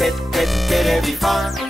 pip, pip, pip, pip,